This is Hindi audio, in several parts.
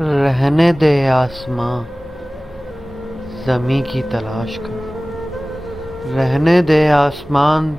रहने दे आसमां, ज़मी की तलाश कर। रहने दे आसमान,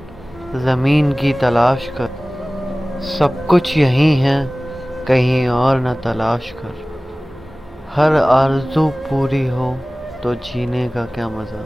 ज़मीन की तलाश कर। सब कुछ यहीं है, कहीं और न तलाश कर। हर आरज़ू पूरी हो तो जीने का क्या मज़ा?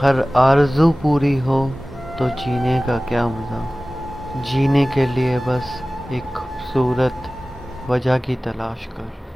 हर आरज़ू पूरी हो तो जीने का क्या मज़ा? जीने के लिए बस एक खूबसूरत वजह की तलाश कर।